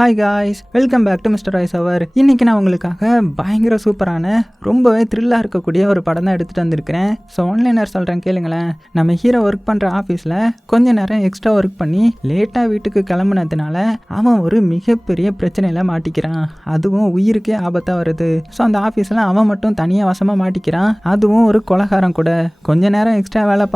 Hi guys welcome back to mister Royce அவர் இன்னைக்கு நான் உங்களுக்காக பயங்கர சூப்பரான ரொம்பவே த்ரில்லாக இருக்கக்கூடிய ஒரு படம் தான் எடுத்துகிட்டு வந்திருக்கிறேன். ஸோ ஆன்லைனர் சொல்கிறேன் கேளுங்களேன். நம்ம ஹீரோ ஒர்க் பண்ணுற ஆஃபீஸில் கொஞ்ச நேரம் எக்ஸ்ட்ரா ஒர்க் பண்ணி லேட்டாக வீட்டுக்கு கிளம்புனதுனால அவன் ஒரு மிகப்பெரிய பிரச்சனையில் மாட்டிக்கிறான். அதுவும் உயிருக்கே ஆபத்தாக வருது. ஸோ அந்த ஆஃபீஸில் அவன் மட்டும் தனியாக வசமாக மாட்டிக்கிறான். அதுவும் ஒரு கொலகாரம் கூட. கொஞ்ச நேரம் எக்ஸ்ட்ரா வேலை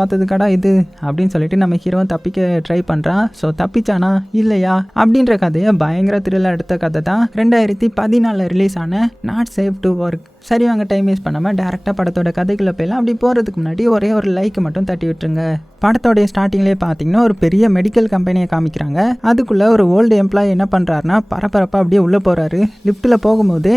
பார்த்ததுக்கடா இது அப்படின்னு சொல்லிட்டு நம்ம ஹீரோவும் தப்பிக்க ட்ரை பண்ணுறான் ஸோ தப்பிச்சானா இல்லையா அப்படின்ற கதையை பயங்கர த்ரில்லாக எடுத்த கதை தான் ரெண்டாயிரத்தி பதினாலில் ரிலீஸ் ஆன நாட் சேஃப் டு ஒர்க் சரி வாங்க டைம் வேஸ்ட் பண்ணாமல் டேரெக்டாக படத்தோட கதைக்குள்ளே போயிடலாம். அப்படி போகிறதுக்கு முன்னாடி ஒரே ஒரு லைக் மட்டும் தட்டி விட்டுருங்க. படத்தோடைய ஸ்டார்டிங்லேயே பார்த்தீங்கன்னா ஒரு பெரிய மெடிக்கல் கம்பெனியை காமிக்கிறாங்க. அதுக்குள்ளே ஒரு ஓல்டு எம்ப்ளாயி என்ன பண்ணுறாருனா பரபரப்பாக அப்படியே உள்ளே போகிறாரு லிஃப்ட்டில் போகும்போது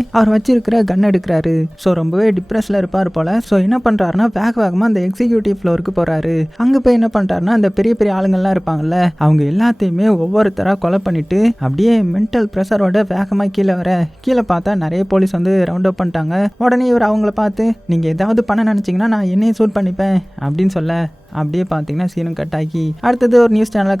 அவர் வச்சிருக்கிற கன் எடுக்கிறாரு. ஸோ ரொம்பவே டிப்ரெஸில் இருப்பார் போல். ஸோ என்ன பண்ணுறாருனா வேக வேகமாக அந்த எக்ஸிக்யூட்டிவ் ஃப்ளோருக்கு போகிறாரு அங்கே போய் என்ன பண்ணுறாருனா அந்த பெரிய பெரிய ஆளுங்கள்லாம் இருப்பாங்கல்ல அவங்க எல்லாத்தையுமே ஒவ்வொருத்தராக கொலை பண்ணிட்டு அப்படியே மென்டல் ப்ரெஷரோட வேகமாக கீழே வர. கீழே பார்த்தா நிறைய போலீஸ் வந்து ரவுண்ட் அப் பண்ணிட்டாங்க. உடனே இவர் அவங்கள பார்த்து நீங்கள் ஏதாவது பண்ண நினச்சிங்கன்னா நான் என்னையும் சூட் பண்ணிப்பேன் அப்படின்னு சொல்ல அப்படியே பார்த்தீங்கன்னா சீனும் கட் ஆகி அடுத்தது ஒரு நியூஸ் சேனலில்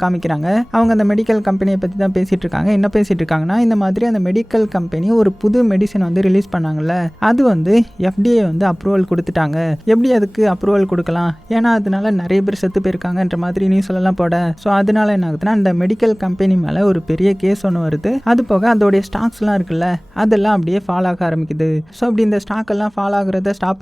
காமிக்கிறாங்க. அவங்க அந்த மெடிக்கல் கம்பெனியை பற்றி தான் பேசிகிட்டு இருக்காங்க. என்ன பேசிகிட்டு இருக்காங்கன்னா இந்த மாதிரி அந்த மெடிக்கல் கம்பெனி ஒரு புது மெடிசன் வந்து ரிலீஸ் பண்ணாங்கல்ல. அது வந்து எஃப்டிஏ வந்து அப்ரூவல் கொடுத்துட்டாங்க. எப்படி அதுக்கு அப்ரூவல் கொடுக்கலாம்? ஏன்னா அதனால நிறைய பேர் செத்து போயிருக்காங்கன்ற மாதிரி நியூஸ் எல்லாம் போட. ஸோ அதனால என்ன ஆகுதுன்னா அந்த மெடிக்கல் கம்பெனி மேலே ஒரு பெரிய கேஸ் ஒன்று வருது. அது போக அதோடைய ஸ்டாக்ஸ்லாம் இருக்குல்ல அதெல்லாம் அப்படியே ஃபாலோ ஆக ஆரம்பிக்குது. ஸோ அப்படி இந்த ஸ்டாக் எல்லாம் ஃபாலோ ஆகுறத ஸ்டாப்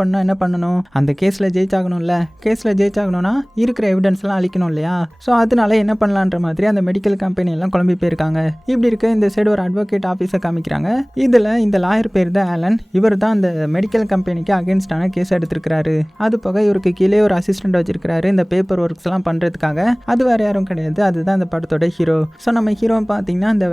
பண்ணால் என்ன பண்ணணும்? அந்த கேஸில் ஜெயிச்சாகணும்ல. கேஸில் ஜெயிச்சாகணும்னா இருக்கிற எவிடன்ஸ்லாம் அழிக்கணும் இல்லையா? ஸோ அதனால என்ன பண்ணலான்ற மாதிரி அந்த மெடிக்கல் கம்பெனி எல்லாம் குழம்பி போயிருக்காங்க. இப்படி இருக்க இந்த சைடு ஒரு அட்வொகேட் ஆஃபீஸை காமிக்கிறாங்க. இதில் இந்த லாயர் பேர் தான் ஆலன். இவர் தான் அந்த மெடிக்கல் கம்பெனிக்கு அகேன்ஸ்டான கேஸ் எடுத்திருக்கிறாரு. அது போக இவருக்கு கீழே ஒரு அசிஸ்டன்ட் வச்சிருக்கிறாரு இந்த பேப்பர் ஒர்க்ஸ் எல்லாம் பண்ணுறதுக்காக அது வேற யாரும் கிடையாது. அதுதான் அந்த படத்தோட ஹீரோ ஸோ நம்ம ஹீரோ பார்த்தீங்கன்னா அந்த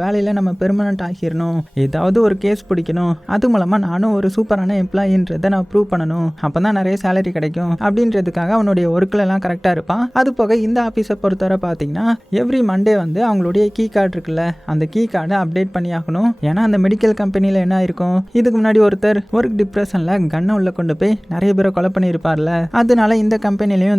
வேலையில் நம்ம பெர்மனண்ட் ஆகிடணும் ஏதாவது ஒரு கேஸ் பிடிக்கணும். அது மூலமாக நானும் ஒரு சூப்பரான எம்ப்ளாயின்றதை நான் ப்ரூவ் பண்ணணும். அப்போ தான் நிறைய சேலரி கிடைக்கும். அப்படின்றதுக்காக அவனுடைய ஒர்க்கில் எல்லாம் கரெக்டாக இருப்பான். அது போக இந்த ஆஃபீஸை பொறுத்தவரை பார்த்தீங்கன்னா எவ்ரி மண்டே வந்து அவங்களுடைய கீ கார்டு இருக்குல்ல அந்த கீ கார்டை அப்டேட் பண்ணி ஆகணும். ஏன்னா அந்த மெடிக்கல் கம்பெனியில் என்ன இருக்கும்? இதுக்கு முன்னாடி ஒருத்தர் ஒர்க் டிப்ரெஷனில் கண்ணை உள்ள கொண்டு போய் நிறைய பேரை கொலை பண்ணியிருப்பார்ல. அதனால இந்த கம்பெனிலையும்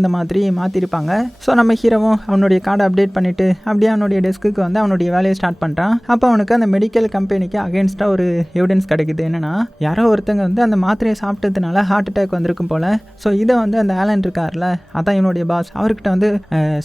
இந்த மாதிரி மாற்றிருப்பாங்க ஸோ நம்ம ஹீரோவும் அவனுடைய கார்டை அப்டேட் பண்ணிட்டு அப்படியே அவனுடைய டெஸ்க்குக்கு வந்து அவனுடைய வேலையை ஸ்டார்ட் பண்ணுறான் அப்போ அவனுக்கு அந்த மெடிக்கல் கம்பெனிக்கு அகேன்ஸ்டாக ஒரு எவிடன்ஸ் கிடைக்குது. என்னன்னா யாரோ ஒருத்தங்க வந்து அந்த மாத்திரையை சாப்பிட்டதுனால ஹார்ட் அட்டாக் வந்திருக்கும் போல. ஸோ இதை வந்து அந்த ஆலன் இருக்கார்ல அதான் இவனுடைய பாஸ் அவர்கிட்ட வந்து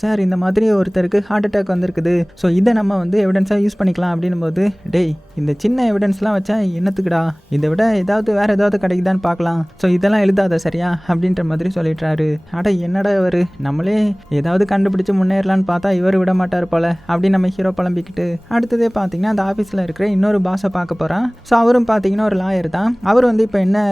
சார் இந்த மாதிரி ஒருத்தருக்கு ஹார்ட் அட்டாக் வந்திருக்குது. ஸோ இதை நம்ம வந்து எவிடன்ஸாக யூஸ் பண்ணிக்கலாம். அப்படின்னும் போது டேய் இந்த சின்ன எவிடன்ஸ்லாம் வச்சா என்னத்துக்குடா? இதை விட ஏதாவது வேற ஏதாவது கிடைக்குதான்னு பார்க்கலாம். ஸோ இதெல்லாம் எழுதாத சரியா? அப்படின்ற மாதிரி சொல்லிடுறாரு. அட என்னடா இவர்? நம்மளே ஏதாவது கண்டுபிடிச்சு முன்னேறலான்னு பார்த்தா இவர் விட மாட்டார் போல. அப்படின்னு நம்ம ஹீரோ புலம்பிக்கிட்டு அடுத்ததே பார்த்தீங்கன்னா அந்த ஆஃபீஸில் இருக்கிற இன்னொரு பாஸை பார்க்க போகிறான் ஸோ அவரும் பார்த்தீங்கன்னா ஒரு லாயர் தான். அவர் வந்து இப்போ என்ன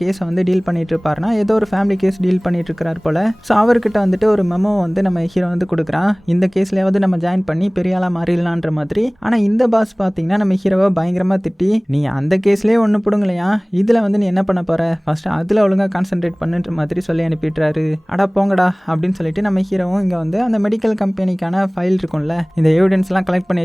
கேஸை வந்து டீல் பண்ணிட்டு இருப்பாருன்னா ஏதோ ஒரு ஃபேமிலி கேஸ் டீல் பண்ணிட்டு இருக்கிறார் போல. ஸோ அவர்கிட்ட வந்துட்டு ஒரு மெமோ வந்து நம்ம ஹீரோ வந்து கொடுக்குறான். இந்த கேஸ்லேயாவது நம்ம ஜாயின் பண்ணி பெரிய ஆளாக மாறிடலான்ற மாதிரி. ஆனால் இந்த பாஸ் பார்த்தீங்கன்னா நம்ம ஹீரோவை பயங்கரமாக திட்டி நீ அந்த கேஸ்லேயே ஒன்று பிடுங்கலையா? இதில் வந்து நீ என்ன பண்ண போகிற ஃபஸ்ட்டு அதில் ஒழுங்காக கான்சென்ட்ரேட் பண்ணுன்ற மாதிரி சொல்லி அனுப்பிடுறாரு. அடா போங்கடா அப்படின்னு சொல்லிட்டு நம்ம ஹீரோவும் இங்கே வந்து அந்த மெடிக்கல் கம்பெனிக்கான ஃபைல் இருக்கும்ல இந்த எவிடன்ஸ்லாம் கலெக்ட் பண்ணி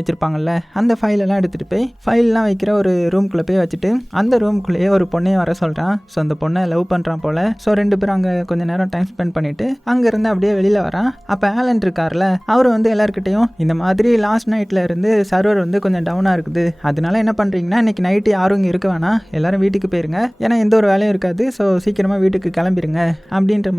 வச்சிருப்பாங்கல்ல அந்த ஃபைலெல்லாம் எடுத்துகிட்டு போய் ஃபைல்லாம் வைக்கிற ஒரு ரூம்குள்ளே போய் வச்சுட்டு அந்த ரூம்குள்ளேயே ஒரு பொண்ணையும் வர சொல்கிறான் ஸோ அந்த பொண்ணை லவ் பண்ணுறான் போல. ஸோ ரெண்டு பேரும் அங்கே கொஞ்ச நேரம் டைம் ஸ்பெண்ட் பண்ணிவிட்டு அங்கேருந்து அப்படியே வெளியில் வரான். அப்போ ஆலன் இருக்கார்ல அவர் வந்து எல்லாருக்கிட்டையும் இந்த மாதிரி லாஸ்ட் நைட்டில் இருந்து சர்வர் வந்து கொஞ்சம் டவுனாக இருக்குது. அதனால என்ன பண்ணுறீங்கன்னா இன்றைக்கி நைட்டு யாரும் இங்கே இருக்க வேணாம். எல்லாரும் வீட்டுக்கு போயிருங்க. ஏன்னா எந்த ஒரு வேலையும் இருக்காது. ஸோ சீக்கிரமாக வீட்டுக்கு கிளம்பிடுங்க அப்படின்ற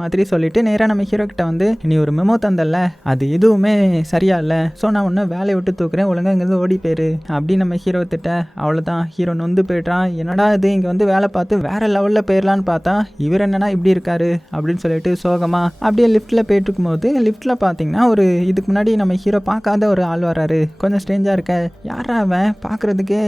மாதிரி சொல்லிட்டு நேராக நம்ம ஹீரோ கிட்ட வந்து நீ ஒரு மெமோ தந்தல அது எதுவுமே சரியா இல்லை. ஸோ நான் ஒன்று வேலையை விட்டு தூக்குறேன். ஒழுங்கா இங்கேருந்து ஓடி போயிரு. அப்படின்னு நம்ம ஹீரோ திட்ட அவ்வளோதான் ஹீரோ நொந்து போயிடுறான். என்னடா இது? இங்கே வந்து வேலை பார்த்து வேற லெவலில் போயிடலான்னு பார்த்தா இவர் என்னன்னா இப்படி இருக்காரு? அப்படின்னு சொல்லிட்டு சோகமா அப்படியே லிஃப்ட்டில் போயிட்டு இருக்கும்போது லிஃப்ட்டில் பார்த்தீங்கன்னா ஒரு இதுக்கு முன்னாடி நம்ம ஹீரோ பார்க்காத ஒரு ஆள் வராரு கொஞ்சம் ஸ்ட்ரேஞ்சாக இருக்க. யாரா அவன்? பார்க்குறதுக்கே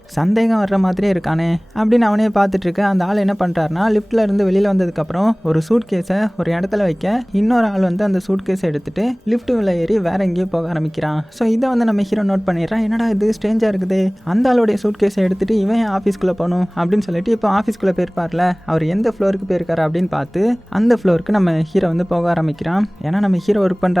சந்தேகம் வர்ற மாதிரியே இருக்கானே. அப்படின்னு அவனே பார்த்துட்டு இருக்க அந்த ஆள் என்ன பண்ணுறாருனா லிஃப்ட்டில் இருந்து வெளியில் வந்ததுக்கப்புறம் ஒரு சூட் கேஸை ஒரு இடத்துல வைக்க இன்னொரு ஆள் வந்து அந்த சூட் கேஸை எடுத்துட்டு லிஃப்ட் உள்ள ஏறி வேற எங்கேயோ போக ஆரம்பிக்கிறான். ஸோ இதை வந்து நம்ம ஹீரோ நோட் பண்ணிடுறான் என்னடா இது? ஸ்ட்ரேஞ்சாக இருக்குது. அந்த ஆளுடைய சூட் கேஸை எடுத்துட்டு இவன் ஆஃபீஸ்க்குள்ளே போகணும்? அப்படின்னு சொல்லிட்டு இப்போ ஆஃபீஸ்க்குள்ளே போயிருப்பார்ல அவர் எந்த ஃப்ளோருக்கு போயிருக்காரு அப்படின்னு பார்த்து அந்த ஃப்ளோருக்கு நம்ம ஹீரோ வந்து போக ஆரம்பிக்கிறான். ஏன்னா நம்ம ஹீரோ ஒர்க் பண்ணுற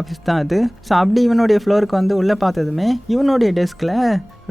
ஆஃபீஸ் தான் அது. ஸோ அப்படி இவனுடைய ஃப்ளோருக்கு வந்து உள்ளே பார்த்ததுமே இவனுடைய டெஸ்கில்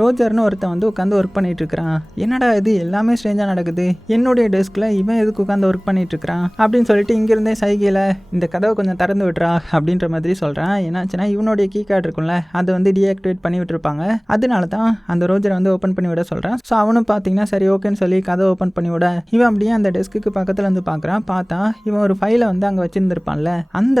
ரோஜர்னு ஒருத்தன் வந்து உட்காந்து ஒர்க் பண்ணிட்டு இருக்கிறான் என்னடா இது எல்லாமே ஸ்ட்ரேஞ்சாக நடக்குது. என்னுடைய டெஸ்கில் இவன் எதுக்கு உட்காந்து ஒர்க் பண்ணிட்டு இருக்கிறான் அப்படின்னு சொல்லிட்டு இங்கிருந்தே சைகையில் இந்த கதவை கொஞ்சம் திறந்து விட்றா அப்படின்ற மாதிரி சொல்கிறான் என்னாச்சுன்னா இவனுடைய கீ கார்டு இருக்கும்ல அதை வந்து டீஆக்டிவேட் பண்ணி விட்டுருப்பாங்க. அதனால தான் அந்த ரோஜரை வந்து ஓப்பன் பண்ணி விட சொல்கிறான் ஸோ அவனும் பார்த்தீங்கன்னா சரி ஓகேன்னு சொல்லி கதை ஓப்பன் பண்ணி விட இவன் அப்படியே அந்த டெஸ்க்கு பக்கத்தில் வந்து பார்க்குறான் பார்த்தா இவன் ஒரு ஃபைலை வந்து அங்கே வச்சுருந்துருப்பான்ல அந்த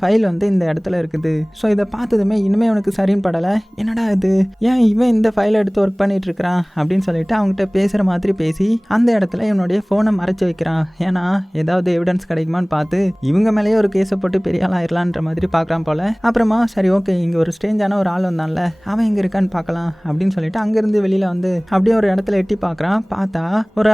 ஃபைல் வந்து இந்த இடத்துல இருக்குது. ஸோ இதை பார்த்ததுமே இனிமேல் அவனுக்கு சரின்னு படலை. என்னடா இது? ஏன் இவன் இந்த ஃபைலை எடுத்து ஒர்க் பண்ணிட்டு இருக்கிறான் அப்படின்னு சொல்லிட்டு அவங்ககிட்ட பேசுகிற மாதிரி பேசி அந்த இடத்துல இவனுடைய ஃபோனை மறைச்சு வைக்கிறான். ஏன்னா ஏதாவது எவிடன்ஸ் கிடைக்குமான்னு பார்த்து இவங்க மேலேயே ஒரு கேஸை போட்டு பெரிய ஆள் ஆயிடலான்ற மாதிரி பார்க்குறான் போல. அப்புறமா சரி ஓகே இங்கே ஒரு ஸ்ட்ரேஞ்சான ஒரு ஆள் வந்தான்ல அவன் எங்கே இருக்கான்னு பார்க்கலாம் அப்படின்னு சொல்லிட்டு அங்கேருந்து வெளியில் வந்து அப்படியே ஒரு இடத்துல எட்டி பார்க்குறான். பார்த்தா ஒரு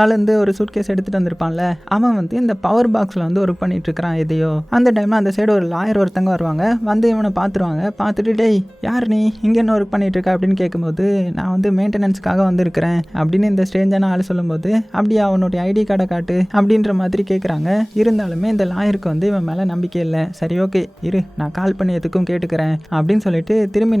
ஆள் வந்து ஒரு சூட் கேஸ் எடுத்துகிட்டு வந்திருப்பான்ல அவன் வந்து இந்த பவர் பாக்ஸில் வந்து ஒர்க் பண்ணிட்டு இருக்கிறான் எதையோ. அந்த டைமில் அந்த சைடு ஒரு லாயர் ஒருத்தங்க வருவாங்க வந்து இவனை பார்த்துருவாங்க. பார்த்துட்டு டேய் யார் நீ? இங்கே என்ன ஒர்க் பண்ணிட்டு இருக்க அப்படின்னு கேட்கும்போது நான் வந்து மெயின்டெனன்ஸ்க்காக வந்திருக்கிறேன் அப்படின்னு இந்த ஸ்ட்ரேஞ்சான ஆள் சொல்லும்போது அப்படியா அவனுடைய ஐடி கார்டை காட்டு அப்படின்ற மாதிரி கேட்குறாங்க இருந்தாலுமே இந்த லாயருக்கு வந்து இவன் மேலே நம்பிக்கை இல்லை. சரி ஓகே இரு நான் கால் பண்ணி எதுக்கும் கேட்டுக்கிறேன் அப்படின்னு சொல்லிட்டு திரும்பி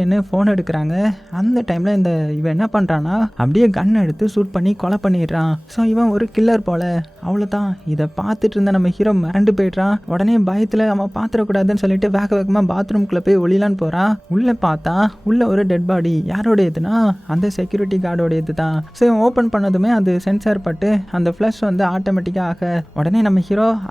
நின்று ஃபோன் எடுக்கிறாங்க. அந்த டைமில் இந்த இவன் என்ன பண்ணுறான்னா அப்படியே கன் எடுத்து ஷூட் பண்ணி கொலை பண்ணிடுறான். ஸோ இவன் ஒரு கில்லர் போல. அவ்வளோதான் இதை பார்த்துட்டு இருந்த நம்ம ஹீரோ மிரண்டு போயிடுறான். உடனே பயத்தில் அவன் பார்த்துடக்கூடாதுன்னு சொல்லிட்டு வேக வேகமாக பாத்ரூம்குள்ளே போய் ஒளிலான்னு போகிறான் உள்ளே பார்த்தா உள்ள ஒரு டெட் பாடி யாரோடையதுன்னா அந்த செக்யூரிட்டி கார்டோடையது தான் ஸோ இவன் ஓப்பன் பண்ணதுமே அது சென்சார் பட்டு அந்த ஃப்ளஷ் வந்து ஆட்டோமேட்டிக்காக ஆக உடனே நம்ம ஹீரோ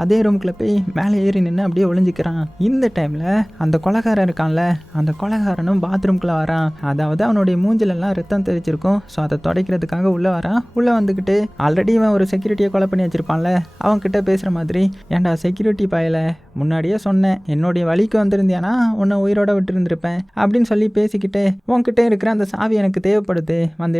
அதே ரூம்குள்ளே போய் மேலே ஏறி நின்று அப்படியே ஒளிஞ்சிக்கிறான். இந்த டைமில் அந்த கொலகாரன் இருக்கான்ல அந்த கொலகாரனும் பாத்ரூம்குள்ளே வரான். அதாவது அவனுடைய மூஞ்சிலெல்லாம் ரத்தம் தெரிச்சிருக்கும் ஸோ அதை துடைக்கிறதுக்காக உள்ளே வரான். உள்ளே வந்துக்கிட்டு ஆல்ரெடி இவன் ஒரு செக்யூரிட்டியை கொலை பண்ணி வச்சிருப்பான்ல அவன்கிட்ட பேசுகிற மாதிரி ஏன்டா செக்யூரிட்டி பயல முன்னாடியே சொன்னேன் என்னுடைய வழிக்கு வந்திருந்தியானா உன்னை உயிரோட விட்டுருந்துருப்பேன் அப்படின்னு சொல்லி பேசிக்கிட்டு உன்கிட்ட இருக்கிற அந்த சாவி எனக்கு தேவைப்படுது வந்து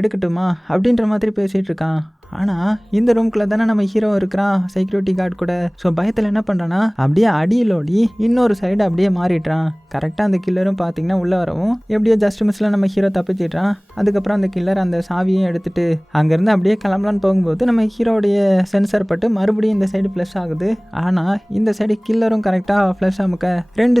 எடுக்கட்டுமா அப்படின்ற மாதிரி பேசிகிட்டு இருக்கான். ஆனால் இந்த ரூம்குள்ளே தானே நம்ம ஹீரோ இருக்கிறான் செக்யூரிட்டி கார்டு கூட. ஸோ பயத்தில் என்ன பண்ணுறான்னா அப்படியே அடியிலோடி இன்னொரு சைடு அப்படியே மாறிடுறான். கரெக்டாக அந்த கில்லரும் பார்த்தீங்கன்னா உள்ளே வரவும் எப்படியோ ஜஸ்ட் மிஸ்ல நம்ம ஹீரோ தப்பிச்சிடுறான் அதுக்கப்புறம் அந்த கில்லர் அந்த சாவியும் எடுத்துட்டு அங்கேருந்து அப்படியே கிளம்பலான்னு போகும்போது நம்ம ஹீரோடைய சென்சர் பட்டு மறுபடியும் இந்த சைடு ஃப்ளஷ் ஆகுது. ஆனால் இந்த சைடு கில்லரும் கரெக்டாக ஃப்ளஷ் ஆமுக்க ரெண்டு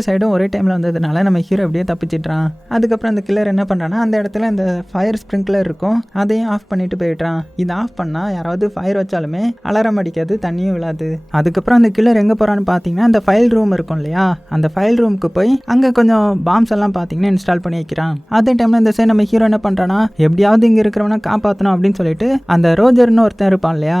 சைடும் ஒரே டைமில் வந்ததுனால நம்ம ஹீரோ அப்படியே தப்பிச்சிடுறான் அதுக்கப்புறம் அந்த கில்லர் என்ன பண்ணுறான்னா அந்த இடத்துல இந்த ஃபயர் ஸ்ப்ரிங்க்லர் இருக்கும் அதையும் ஆஃப் பண்ணிட்டு போயிடுறான். இதை ஆஃப் பண்ணால் யாராவது ஃபயர் வச்சாலுமே அலாரம் அடிக்காது தண்ணியும் விழாது. அதுக்கப்புறம் அந்த கில்லர் எங்கே போகிறான்னு பார்த்தீங்கன்னா அந்த ஃபைல் ரூம் இருக்கும் இல்லையா? அந்த ஃபைல் ரூமுக்கு போய் அங்கே கொஞ்சம் பாம்ஸ் எல்லாம் பார்த்தீங்கன்னா இன்ஸ்டால் பண்ணி வைக்கிறான். அதே டைமில் இந்த சைடு நம்ம ஹீரோ என்ன பண்ணுறான்னா எப்படியாவது இங்கே இருக்கிறவனை காப்பாற்றணும் அப்படின்னு சொல்லிட்டு அந்த ரோஜர்னு ஒருத்தன் இருப்பான் இல்லையா?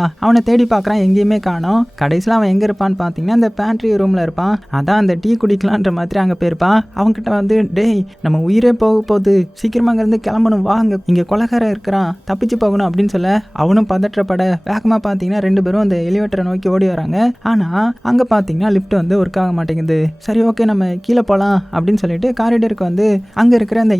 அவனை தேடி பார்க்குறான் எங்கேயுமே காணோம். கடைசியில் அவன் எங்கே இருப்பான்னு பார்த்தீங்கன்னா அந்த பேண்ட்ரி ரூமில் இருப்பான். அதான் அந்த டீ குடிக்கலான்ற மாதிரி அங்கே போயிருப்பான் அவங்ககிட்ட வந்து டேய் நம்ம உயிரே போக போகுது. சீக்கிரமாக அங்கேருந்து கிளம்பணும் வா அங்கே இங்கே கொலகார இருக்கிறான். தப்பிச்சு போகணும் அப்படின்னு சொல்ல அவனும் பதற்றப்பட வேகமாக பார்த்தீங்கன்னா ரெண்டு பேரும் அந்த எலிவேட்டரை நோக்கி ஓடி வராங்க. ஆனால் அங்கே பார்த்தீங்கன்னா லிஃப்ட் வந்து ஒர்க் ஆக மாட்டேங்குது. சரி ஓகே நம்ம கீழே போகலாம் அப்படின்னு சொல்லிட்டு காரிடருக்கு வந்து அங்கே இருக்கிற அந்த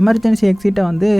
எமர்ஜென்சி எக்ஸிட்டை வந்து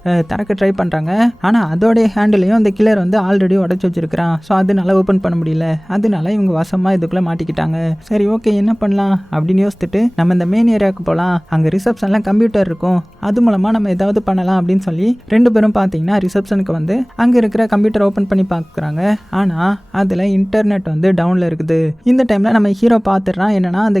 திறக்க ட்ரை பண்ணுறாங்க ஆனால் அதோடைய ஹேண்டிலையும் அந்த கில்லர் வந்து ஆல்ரெடி உடச்சி வச்சிருக்கிறான். ஸோ அதனால ஓப்பன் பண்ண முடியல. அதனால இவங்க வசமாக இதுக்குள்ளே மாட்டிக்கிட்டாங்க. சரி ஓகே என்ன பண்ணலாம்? அப்படின்னு யோசிச்சுட்டு நம்ம இந்த மெயின் ஏரியாவுக்கு போகலாம் அங்கே ரிசப்ஷனில் கம்ப்யூட்டர் இருக்கும். அது மூலமாக நம்ம ஏதாவது பண்ணலாம் அப்படின்னு சொல்லி ரெண்டு பேரும் பார்த்தீங்கன்னா ரிசப்ஷனுக்கு வந்து அங்கே இருக்கிற கம்ப்யூட்டர் ஓப்பன் பண்ணி பார்க்குறாங்க. ஆனால் அதில் இன்டர்நெட் வந்து டவுனில் இருக்குது. இந்த டைமில் நம்ம ஹீரோ பார்த்துடுறான். என்னன்னா அந்த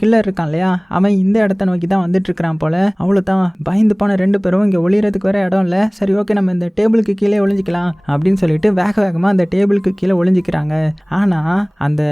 கில்லர் இருக்கான் இல்லையா? அவன் இந்த இடத்த நோக்கி தான் வந்துட்டு இருக்கிறான் போல. அவ்வளோதான் பயந்து போன ரெண்டு பேரும் இங்கே ஒளியறதுக்கு வேற இடம் இல்லை. சரி ஓகே நம்ம இந்த டேபிளுக்கு கீழே ஒளிஞ்சிக்கலாம் அப்படின்னு சொல்லிட்டு வேக வேகமாக அந்த டேபிளுக்கு கீழே ஒளிஞ்சிக்கிறாங்க. ஆனால் அந்த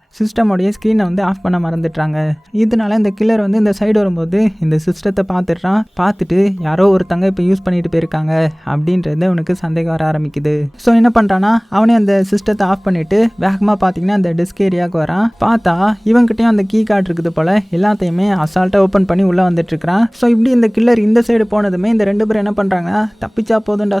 சிஸ்டமோடைய ஸ்க்ரீனை வந்து ஆஃப் பண்ண மறந்துட்டாங்க இதனால இந்த கில்லர் வந்து இந்த சைடு வரும்போது இந்த சிஸ்டத்தை பார்த்துடுறான் பார்த்துட்டு யாரோ ஒருத்தங்க இப்போ யூஸ் பண்ணிட்டு போயிருக்காங்க அப்படின்றது அவனுக்கு சந்தேகம் வர ஆரம்பிக்குது. ஸோ என்ன பண்ணுறான்னா அவனே அந்த சிஸ்டத்தை ஆஃப் பண்ணிட்டு வேகமாக பார்த்தீங்கன்னா அந்த டிஸ்க் ஏரியாவுக்கு வரான். பார்த்தா இவன்கிட்டயும் அந்த கீ கார்டு இருக்குது போல. எல்லாத்தையுமே அசால்ட்டாக ஓப்பன் பண்ணி உள்ளே வந்துட்டு இருக்கிறான் ஸோ இப்படி இந்த கில்லர் இந்த சைடு போனதுமே இந்த ரெண்டு பேரும் என்ன பண்ணுறாங்க தப்பிச்சா போதும்டா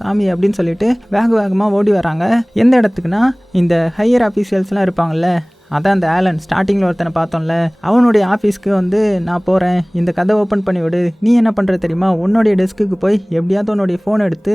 சாமி அப்படின்னு சொல்லிட்டு வேக வேகமாக ஓடி வராங்க எந்த இடத்துக்குன்னா இந்த ஹையர் அஃபீஷியல்ஸ்லாம் இருப்பாங்கல்ல அதான் அந்த ஆலன். ஸ்டார்டிங்கில் ஒருத்தனை பார்த்தோம்ல அவனுடைய ஆஃபீஸ்க்கு வந்து நான் போகிறேன் இந்த கதை ஓப்பன் பண்ணி விடு. நீ என்ன பண்ணுற தெரியுமா? உன்னுடைய டெஸ்க்குக்கு போய் எப்படியாவது உன்னுடைய ஃபோன் எடுத்து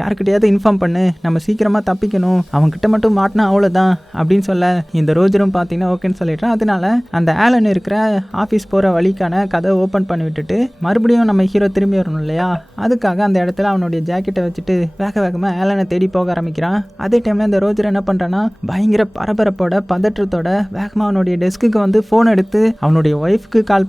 யாருக்கிட்டையாவது இன்ஃபார்ம் பண்ணு. நம்ம சீக்கிரமாக தப்பிக்கணும். அவன்கிட்ட மட்டும் மாட்டினா அவ்வளோதான் அப்படின்னு சொல்ல இந்த ரோஜரும் பார்த்தீங்கன்னா ஓகேன்னு சொல்லிடுறான். அதனால அந்த ஆலன் இருக்கிற ஆஃபீஸ் போகிற வழிக்கான கதை ஓப்பன் பண்ணி விட்டுட்டு மறுபடியும் நம்ம ஹீரோ திரும்பி வரணும் இல்லையா? அதுக்காக அந்த இடத்துல அவனுடைய ஜாக்கெட்டை வச்சுட்டு வேக வேகமாக ஆலனை தேடி போக ஆரம்பிக்கிறான். அதே டைமில் இந்த ரோஜர் என்ன பண்ணுறான்னா பயங்கர பரபரப்போட பதற்றத்தோட வேகமாக அவனுடைய டெஸ்க்குக்கு வந்து ஃபோன் எடுத்து அவனுடைய ஒய்ஃப்க்கு கால்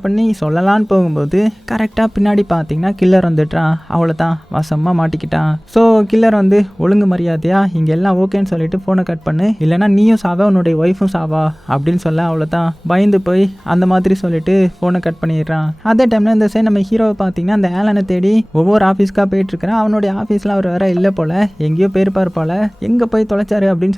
பண்ணி சொல்லலான்னு போகும்போது கரெக்டாக பின்னாடி பார்த்தீங்கன்னா கில்லர் வந்துட்டான் அவ்வளோதான் வசமாக மாட்டிக்கிட்டான். ஸோ கில்லர் வந்து ஒழுங்கு மரியாதையா இங்கே எல்லாம் ஓகேன்னு சொல்லிட்டு ஃபோனை கட் பண்ணு. இல்லைனா நீயும் சாவா உன்னுடைய ஒய்ஃபும் சாவா? அப்படின்னு சொல்ல அவ்வளோதான் பயந்து போய் அந்த மாதிரி சொல்லிட்டு ஃபோனை கட் பண்ணிடுறான். அதே டைமில் இந்த சைடு நம்ம ஹீரோவை பார்த்தீங்கன்னா அந்த ஏலனை தேடி ஒவ்வொரு ஆஃபீஸ்க்காக போயிட்டுருக்கிறான். அவனுடைய ஆஃபீஸில் அவர் வேற இல்லை போல். எங்கேயோ போயிருப்பார் போல். எங்கே போய் தொலைச்சாரு அப்படின்னு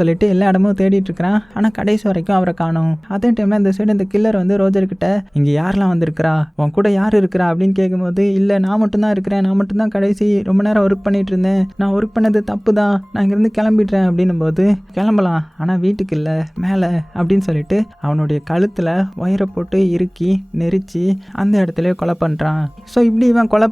சொல்லிட்டு எல்லா இடமும் தேடிட்டு இருக்கிறான் ஆனால் கடைசி வரைக்கும் அவரை காணும். அதே டைமில் இந்த சைடு இந்த கில்லர் வந்து ரோஜர் கிட்ட இங்கே யாரெல்லாம் வந்திருக்கிறா? உன் கூட யார் இருக்கிறா? அப்படின்னு கேட்கும்போது இல்லை நான் மட்டும்தான் இருக்கிறேன். நான் மட்டும்தான் கடைசி ரொம்ப நேரம் ஒர்க் பண்ணிட்டு இருந்தேன். நான் ஒர்க் பண்ணது தப்பு தான் நான் இங்கேருந்து கிளம்பிடுறேன். அப்படின்னும் போது கிளம்பலாம். ஆனால் வீட்டுக்கு இல்லை. மேலே. அப்படின்னு சொல்லிட்டு அவனுடைய கழுத்தில் ஒயரை போட்டு இறுக்கி நெரிச்சு அந்த இடத்துல கொலை பண்ணுறான் ஸோ இப்படி இவன் கொலை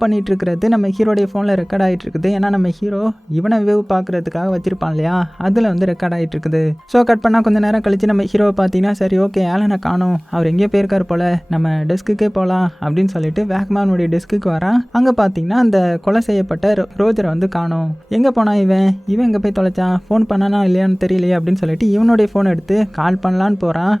பண்ணிட்டு இருக்கிறது நம்ம ஹீரோடைய ஃபோனில் ரெக்கார்ட் ஆகிட்டு இருக்குது. ஏன்னா நம்ம ஹீரோ இவனை வேவ் பார்க்கறதுக்காக வச்சிருப்பான் இல்லையா? அதில் வந்து ரெக்கார்ட் ஆகிட்டு இருக்குது. ஸோ கட் பண்ணால் கொஞ்சம் நேரம் கழிச்சு நம்ம ஹீரோவை பார்த்து பார்த்தீங்கன்னா சரி ஓகே ஆலனை காணும். அவர் எங்கேயோ போயிருக்கார் போல. நம்ம டெஸ்க்குக்கே போகலாம் அப்படின்னு சொல்லிட்டு வேகமாக அவனுடைய டெஸ்க்குக்கு வரான். அங்கே பார்த்தீங்கன்னா அந்த கொலை செய்யப்பட்ட ரோ- ரோஜரை வந்து காணும். எங்கே போனான் இவன்? இவன் எங்கே போய் தொலைச்சான்? ஃபோன் பண்ணானா இல்லையான்னு தெரியலையே அப்படின்னு சொல்லிட்டு இவனுடைய ஃபோன் எடுத்து கால் பண்ணலான்னு போகிறான்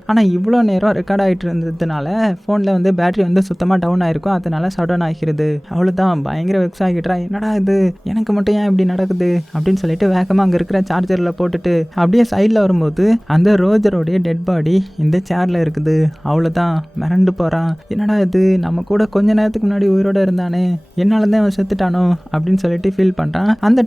ஆனால் இவ்வளோ நேரம் ரெக்கார்ட் ஆகிட்டு இருந்ததுனால ஃபோனில் வந்து பேட்டரி வந்து சுத்தமாக டவுன் ஆகிருக்கும் அதனால சடன் ஆகிறது அவ்வளோதான் பயங்கர வெக்ஸ் ஆகிட்டுறா என்னடா இது? எனக்கு மட்டும் ஏன் இப்படி நடக்குது? அப்படின்னு சொல்லிட்டு வேகமாக அங்கே இருக்கிற சார்ஜரில் போட்டுட்டு அப்படியே சைடில் வரும்போது அந்த ரோஜரோடைய டெட் பாடி இந்த சேரில் இருக்குது. அவ்வளோதான் மிரண்டு போகிறான் என்னடா இது? நம்ம கூட கொஞ்ச நேரத்துக்கு முன்னாடி உயிரோட இருந்தானே. என்னால தான் அவன் செத்துட்டானோ? அப்படின்னு சொல்லிட்டு ஃபீல் பண்ணுறான் அந்த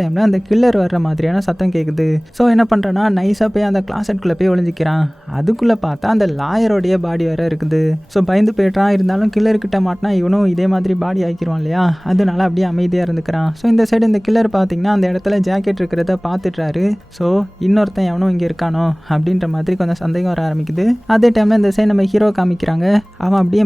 டைமில் அந்த கில்லர் வர்ற மாதிரியான சத்தம் கேட்குது ஸோ என்ன பண்ணுறான்னா நைஸாக போய் அந்த கிளாசெட்குள்ளே போய் ஒளிஞ்சிக்கிறான். அதுக்குள்ளே பார்த்தா அந்த லாயரோடைய பாடி வேற இருக்குது. ஸோ பயந்து போய்ட்றான். இருந்தாலும் கில்லர் கிட்ட மாட்டினா இவனும் இதே மாதிரி பாடி ஆக்கிடுவான் இல்லையா? அதனால அப்படியே அமைதியாக இருந்துக்கிறான். ஸோ இந்த சைடு இந்த கில்லர் பார்த்தீங்கன்னா அந்த இடத்துல ஜாக்கெட் இருக்கிறத பார்த்துட்றாரு. ஸோ இன்னொருத்தன் எவனும் இங்கே இருக்கானோ? அப்படின்ற மாதிரி கொஞ்சம் சந்தேகம் வர காமிக்குது. அதே டைமில் இந்த சைடு நம்ம ஹீரோ காமிக்கிறாங்க. அவன் அப்படியே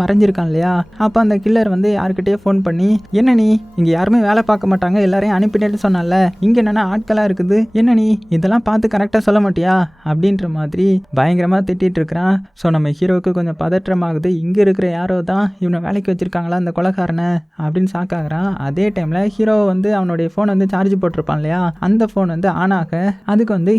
மறைஞ்சிருக்கான் இல்லையா? அப்போ அந்த கில்லர் வந்து யாருக்கிட்டே ஃபோன் பண்ணி என்ன நீ? இங்கே யாருமே வேலை பார்க்க மாட்டாங்க. எல்லாரையும் அனுப்பிட்டேன்னு சொன்னால இங்கே என்னென்னா ஆட்களாக இருக்குது? என்ன நீ? இதெல்லாம் பார்த்து கரெக்டாக சொல்ல மாட்டியா? அப்படின்ற மாதிரி பயங்கரமாக திட்டிட்டு இருக்கிறான். ஸோ நம்ம ஹீரோவுக்கு கொஞ்சம் பதற்றமாகுது. இங்கே இருக்கிற யாரோ தான் இவனை வேலைக்கு வச்சிருக்காங்களா அந்த கொலகாரனை? அப்படின்னு சாக்காகிறான் அதே டைமில் ஹீரோ வந்து அவனுடைய ஃபோன் வந்து சார்ஜ் போட்டிருப்பான் இல்லையா? அந்த ஃபோன் வந்து ஆன் ஆக அதுக்கு வந்து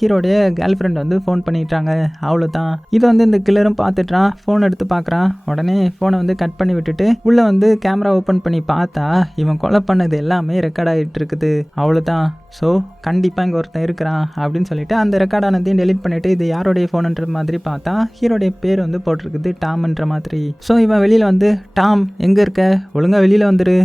ஹீரோடைய கேர்ள் ஃப்ரெண்ட் வந்து ஃபோன் பண்ணிட்டாங்க. அவ்வளோதான் இதை வந்து இந்த கில்லரும் பார்த்துட்றான் ஃபோன் எடுத்து பார்க்குறான் உடனே ஃபோனை வந்து கட் பண்ணி விட்டுட்டு உள்ளே வந்து கேமரா ஓப்பன் பண்ணி பார்த்தா இவன் கொலை பண்ணது எல்லாமே ரெக்கார்ட் ஆகிட்டு இருக்குது. அவ்வளோதான் ஸோ கண்டிப்பாக இங்கே ஒருத்தன் இருக்கிறான் அப்படின்னு சொல்லிட்டு அந்த ரெக்கார்டானதையும் டெலிட் பண்ணிவிட்டு இது யாருடைய ஃபோனுன்ற மாதிரி பார்த்தா ஹீரோடைய பேர் வந்து போட்டிருக்குது டாம்ன்ற மாதிரி. ஸோ இவன் வெளியில் வந்து டாம் எங்கே இருக்க? ஒழுங்காக வெளியில் வந்துரு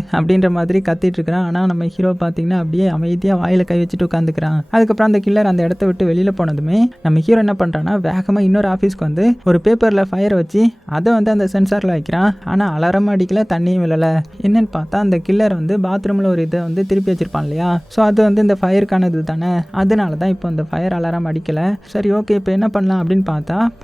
அப்படின்ற மாதிரி கத்திட்டு இருக்கிறான். ஆனால் நம்ம ஹீரோ பார்த்தீங்கன்னா அப்படியே அமைதியாக வாயில் கை வச்சுட்டு உட்காந்துக்கிறான் அதுக்கப்புறம் அந்த கில்லர் அந்த இடத்த விட்டு வெளியில் போனதுமே நம்ம ஹீரோ என்ன பண்ணுறான்னா வேகமாக இன்னொரு ஆஃபீஸ்க்கு வந்து ஒரு பேப்பரில் ஃபயர் வச்சு அதை வந்து அந்த சென்சாரில் வைக்கிறான். ஆனால் அலாரம் அடிக்கல தண்ணியும் விழலை. என்னன்னு பார்த்தா அந்த கில்லர் வந்து பாத்ரூமில் ஒரு இதை வந்து திருப்பி வச்சிருப்பான் இல்லையா? ஸோ அது வந்து இந்த ஃபயருக்கானது தானே? அதனால தான் இப்போ இந்த ஃபயர் அலாரம் அடிக்கலை. சரி ஓகே இப்போ என்ன பண்ணலாம் அப்படின்னு பார்த்தா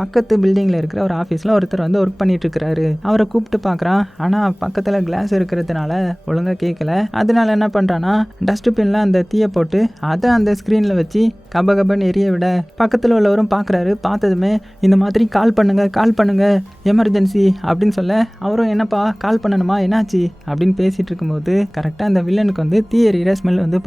பக்கத்து பில்டிங்கில் இருக்கிற ஒரு ஆஃபீஸில் ஒருத்தர் வந்து ஒர்க் பண்ணிட்டு இருக்கிறாரு. அவரை கூப்பிட்டு பார்க்குறான். ஆனால் பக்கத்தில் கிளாஸ் இருக்கிறதுனால ஒழுங்காக கேட்கல அதனால என்ன பண்ணுறான்னா டஸ்ட்பின்ல அந்த தீயை போட்டு அதை அந்த ஸ்க்ரீனில் வச்சு கப கபன்னு எரிய விட பக்கத்தில் உள்ளவரும் பார்க்குறாரு. பார்த்ததுமே இந்த மாதிரி கால் பண்ணுங்க கால் பண்ணுங்க எமர்ஜென்சி அப்படின்னு சொல்ல அவரும் என்னப்பா கால் பண்ணணுமா? என்னாச்சு? அப்படின்னு பேசிட்டு இருக்கும்போது கரெக்டாக அந்த வில்லனுக்கு வந்து தீ எறிகிற ஸ்மெல் வந்து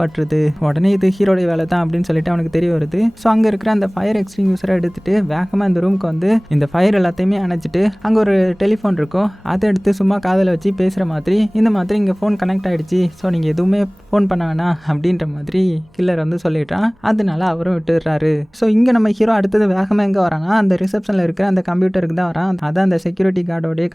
பட்டுருது. உடனே இது ஹீரோடைய வேலை தான் அப்படின்னு சொல்லிட்டு அவனுக்கு தெரிய வருது. ஸோ அங்கே இருக்கிற அந்த ஃபயர் எக்ஸ்டிங்யூசரை எடுத்துட்டு வேகமாக இந்த ரூமுக்கு வந்து இந்த ஃபயர் எல்லாத்தையுமே அணைச்சிட்டு அங்கே ஒரு டெலிஃபோன் இருக்கும். அதை எடுத்து சும்மா காதில் வச்சு பேசுகிற மாதிரி இந்த மாதிரி இங்கே ஃபோன் கனெக்ட் ஆகிடுச்சு ஸோ நீங்கள் எதுவுமே ஃபோன் பண்ண வேணாம் அப்படின்ற மாதிரி கில்லர் வந்து சொல்லிடுறான். அதனால அவரும் விட்டுடுறாரு. ஸோ இங்கே நம்ம ஹீரோ அடுத்தது வேகமாக எங்கே வரானா அந்த ரிசப்ஷனில் இருக்கிற அந்த கம்ப்யூட்டருக்கு தான் வரான். அதான் அந்த செக்யூரிட்டி கார்டோடைய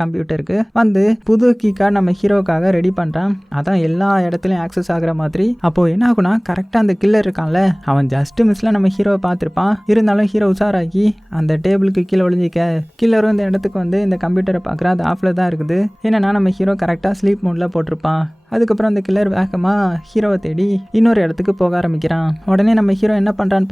கம்ப்யூட்டருக்கு வந்து புது கீ கார்டு நம்ம ஹீரோக்காக ரெடி பண்ணுறான் அதான் எல்லா இடத்துலையும் ஆக்சஸ் ஆகிற மாதிரி. அப்போது என்ன ஆகுனா கரெக்டாக அந்த கில்லர் இருக்கான்ல அவன் ஜஸ்ட் மிஸ்ல நம்ம ஹீரோவை பார்த்துருப்பான். இருந்தாலும் ஹீரோ உஷாராக்கி அந்த டேபிளுக்கு கீழே ஒளிஞ்சிக்க கில்லரும் இந்த இடத்துக்கு வந்து இந்த கம்ப்யூட்டரை பார்க்குற அது ஆஃபில் தான் இருக்குது. என்னன்னா நம்ம ஹீரோ கரெக்டாக ஸ்லீப் மோடில் போட்டிருப்பான். அதுக்கப்புறம் அந்த கில்லர் வேகமாக ஹீரோவை தேடி இன்னொரு இடத்துக்கு போக ஆரம்பிக்கிறான். உடனே நம்ம ஹீரோ என்ன பண்ணுறான்னு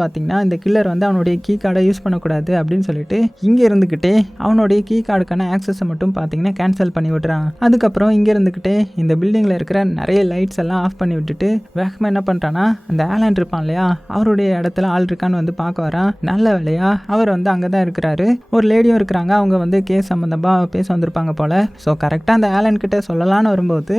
பார்த்தீங்கன்னா இந்த கில்லர் வந்து அவனுடைய கீ கார்டை யூஸ் பண்ணக்கூடாது அப்படின்னு சொல்லிட்டு இங்கே இருந்துக்கிட்டே அவனுடைய கீ கார்டுக்கான ஆக்சஸை மட்டும் பார்த்தீங்கன்னா கேன்சல் பண்ணி விடுறான் அதுக்கப்புறம் இங்கே இருந்துக்கிட்டே இந்த பில்டிங்கில் இருக்கிற நிறைய லைட்ஸ் எல்லாம் ஆஃப் பண்ணி விட்டுட்டு வேகமாக என்ன பண்ணுறான்னா அந்த ஆலன் இருப்பான் இல்லையா அவருடைய இடத்துல ஆள் இருக்கான்னு வந்து பார்க்க வரான். நல்ல வேலையா அவர் வந்து அங்கே தான் இருக்கிறாரு. ஒரு லேடியும் இருக்கிறாங்க அவங்க வந்து கேஸ் சம்மந்தமாக பேச வந்திருப்பாங்க போல. ஸோ கரெக்டாக அந்த ஆலன் கிட்ட சொல்லலான்னு வரும்போது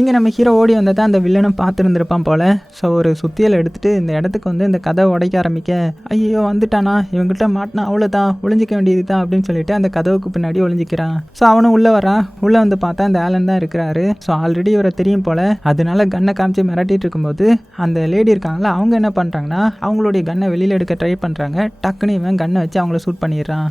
இங்கே நம்ம கீரை ஓடி வந்ததை அந்த வில்லனும் பார்த்துருந்துருப்பான் போல. ஸோ ஒரு சுத்தியல் எடுத்துட்டு இந்த இடத்துக்கு வந்து இந்த கதை உடைக்க ஆரம்பிக்க ஐயோ வந்துட்டானா? இவங்ககிட்ட மாட்டினா அவ்வளோதான் ஒளிஞ்சிக்க வேண்டியது தான் அப்படின்னு சொல்லிட்டு அந்த கதவுக்கு பின்னாடி ஒளிஞ்சிக்கிறான். ஸோ அவனும் உள்ளே வரான் உள்ளே வந்து பார்த்தா அந்த ஆலன் தான் இருக்கிறாரு. ஸோ ஆல்ரெடி இவரை தெரியும் போல அதனால கன்னை காமிச்சு மிரட்டிட்டு இருக்கும்போது அந்த லேடி இருக்காங்களா அவங்க என்ன பண்ணுறாங்கன்னா அவங்களுடைய கன்னை வெளியில் எடுக்க ட்ரை பண்ணுறாங்க டக்குன்னு இவன் கன்னை வச்சு அவங்கள ஷூட் பண்ணிடுறான்.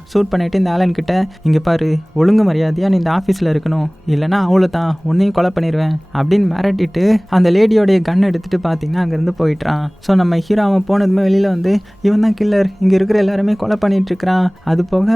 ஷூட் பண்ணிட்டு இந்த ஆலன் கிட்ட இங்கே பாரு ஒழுங்கு மரியாதையாக நீ இந்த ஆஃபீஸில் இருக்கணும். இல்லைன்னா அவ்வளோ தான் உன்னையும் கொலை பண்ணிடுவேன் அப்படின்னு மிரட்டிட்டு அந்த லேடியோடைய கன் எடுத்துட்டு பார்த்தீங்கன்னா அங்கேருந்து போயிட்டான் ஸோ நம்ம ஹீரோ அவன் போனதுமே வெளியில் வந்து இவன் தான் கில்லர் இங்கே இருக்கிற எல்லாருமே கொலை பண்ணிட்டு இருக்கிறான் அது போக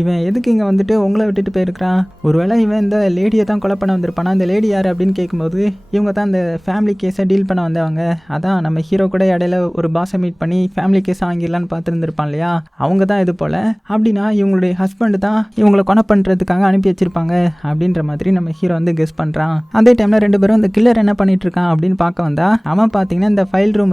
இவன் எதுக்கு இங்கே வந்துட்டு உங்களை விட்டுட்டு போயிருக்கிறான்? ஒருவேளை இவன் இந்த லேடியை தான் கொலை பண்ண வந்திருப்பானா? அந்த லேடி யார்? அப்படின்னு கேட்கும்போது இவங்க தான் அந்த ஃபேமிலி கேஸை டீல் பண்ண வந்தவங்க. அதான் நம்ம ஹீரோ கூட இடையில ஒரு பாஸை மீட் பண்ணி ஃபேமிலி கேஸ் வாங்கிடலான்னு பார்த்துருந்துருப்பான் இல்லையா? அவங்க தான் இது போல். அப்படின்னா இவங்களுடைய ஹஸ்பண்ட் தான் இவங்களை கொலை பண்ணுறதுக்காக அனுப்பி வச்சிருப்பாங்க. அப்படின்ற மாதிரி நம்ம ஹீரோ வந்து கெஸ் பண்ணுறான் அதே டைமில் ரெண்டு பேரும் இந்த கில்லர் என்ன பண்ணிட்டு இருக்கான் அப்படின்னு பார்க்க வந்தா அவன் பார்த்தீங்கன்னா இந்த ஃபைல் ரூம்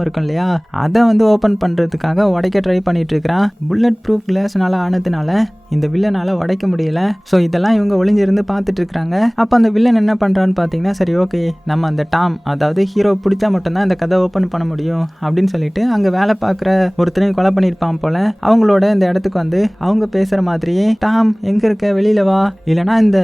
இருக்கும் இல்லையா அதை வந்து ஓப்பன் பண்ணுறதுக்காக உடைக்க ட்ரை பண்ணிட்டு இருக்கிறான் புல்லட் ப்ரூஃப் கிளாஸ்னால ஆனதுனால இந்த வில்லனால் உடைக்க முடியல. ஸோ இதெல்லாம் இவங்க ஒளிஞ்சிருந்து பார்த்துட்டு இருக்கிறாங்க அப்போ அந்த வில்லன் என்ன பண்ணுறான்னு பார்த்தீங்கன்னா சரி ஓகே நம்ம அந்த டாம் அதாவது ஹீரோ பிடிச்சா மட்டும்தான் இந்த கதை ஓப்பன் பண்ண முடியும் அப்படின்னு சொல்லிட்டு அங்கே வேலை பார்க்குற ஒருத்தரையும் கொலை பண்ணியிருப்பான் போல அவங்களோட இந்த இடத்துக்கு வந்து அவங்க பேசுகிற மாதிரியே டாம் எங்கே இருக்க? வெளியில வா. இல்லைனா இந்த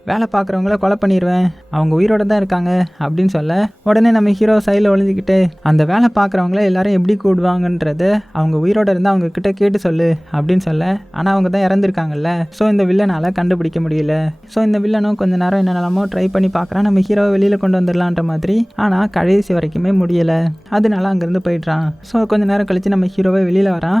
வேலை பார்க்குறவங்கள கொலை பண்ணிடுவேன் அவங்க உயிரோட தான் இருக்காங்க அப்படின்னு சொல்ல உடனே நம்ம ஹீரோ சைடில் ஒழிஞ்சிக்கிட்டு அந்த வேலை பார்க்குறவங்கள எல்லாரும் எப்படி கூடுவாங்கன்றத அவங்க உயிரோட இருந்தால் அவங்க கிட்ட கேட்டு சொல்லு அப்படின்னு சொல்ல ஆனால் அவங்க தான் இறந்துருக்காங்கல்ல. ஸோ இந்த வில்லனால் கண்டுபிடிக்க முடியல. ஸோ இந்த வில்லனும் கொஞ்ச நேரம் என்னென்னலாமோ ட்ரை பண்ணி பார்க்குறான். நம்ம ஹீரோவை வெளியில் கொண்டு வந்துடலான்ற மாதிரி ஆனால் கடைசி வரைக்குமே முடியலை. அதனால அங்கேருந்து போயிடுறான். ஸோ கொஞ்ச நேரம் கழித்து நம்ம ஹீரோவை வெளியில் வரான்.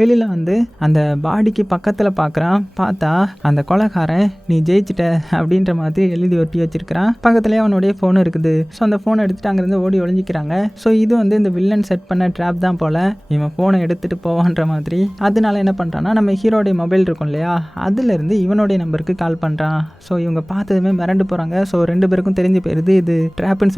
வெளியில் வந்து அந்த பாடிக்கு பக்கத்தில் பார்க்குறான். பார்த்தா அந்த கொலைக்காரன் நீ ஜெயிச்சிட்ட அப்படின்ற மாதிரி எழுதி ஒட்டி வச்சிருக்கிறான். பக்கத்துலேயே அவனுடைய ஃபோன் இருக்குது. ஸோ அந்த ஃபோனை எடுத்துட்டு அங்கேருந்து ஓடி ஒழிஞ்சிக்கிறாங்க ஸோ இது வந்து இந்த வில்லன் செட் பண்ண ட்ராப் தான் போல. இவன் ஃபோனை எடுத்துட்டு போவான்ற மாதிரி. அதனால என்ன பண்ணுறான்னா நம்ம ஹீரோடைய மொபைல் இருக்கும் இல்லையா? அதுலேருந்து இவனுடைய நம்பருக்கு கால் பண்ணுறான் ஸோ இவங்க பார்த்ததுமே மிரண்டு போகிறாங்க ஸோ ரெண்டு பேருக்கும் தெரிஞ்சு போயிருது இது ட்ராப்னு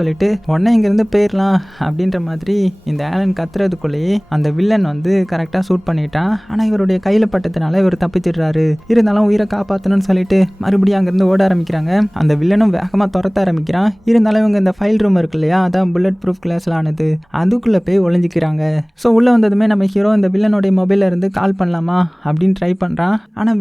சொல்லிட்டு. உடனே இங்கேருந்து போயிடலாம் அப்படின்ற மாதிரி இந்த ஆலன் கத்துறதுக்குள்ளேயே அந்த வில்லன் வந்து கரெக்டாக சூட் பண்ணிட்டான். ஆனால் இவருடைய கையில் பட்டதுனால இவர் தப்பிச்சிடுறாரு. இருந்தாலும் உயிரை காப்பாற்றணும்னு சொல்லிட்டு மறுபடியும் அங்கேருந்து ஓட ஆரம்பிக்கிறாங்க. அந்த வில்லனும் வேகமாக துரத்த ஆரம்பிக்கிறான். இருந்தாலும் இவங்க இந்த ஃபைல் ரூம் இருக்கு இல்லையா? அதான் புல்லட் ப்ரூஃப் கிளாஸில் ஆனது. அதுக்குள்ளே போய் ஒளிஞ்சிக்கிறாங்க. ஸோ உள்ளே வந்ததுமே நம்ம ஹீரோ இந்த வில்லனுடைய மொபைலில் இருந்து கால் பண்ணலாமா? அப்படின்னு ட்ரை பண்ணுறான் ஆனால்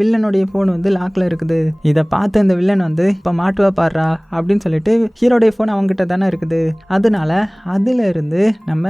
வில்லனுடைய ஃபோன் வந்து லாக்கில் இருக்குது. இதை பார்த்து அந்த வில்லன் வந்து இப்போ மாட்டுவா பாடுறா? அப்படின்னு சொல்லிட்டு ஹீரோடைய ஃபோன் அவங்ககிட்ட தானே இருக்குது. அதனால அதிலிருந்து நம்ம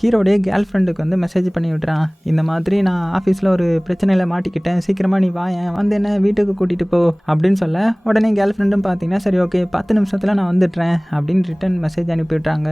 ஹீரோடைய கேர்ள் ஃப்ரெண்டுக்கு வந்து மெசேஜ் பண்ணி விட்றான். இந்த மாதிரி நான் ஆஃபீஸில் ஒரு பிரச்சனையில் மாட்டிக்கிட்டேன். சீக்கிரமாக நீ வாயேன் வந்து என்ன வீட்டுக்கு கூட்டிகிட்டு போ அப்படின்னு சொல்ல உடனே கேர்ள் ஃப்ரெண்டும் பார்த்தீங்கன்னா சரி ஓகே பத்து நிமிஷத்தில் நான் வந்துடுறேன் அப்படின்னு ரிட்டன் மெசேஜ் அனுப்பிவிட்றாங்க.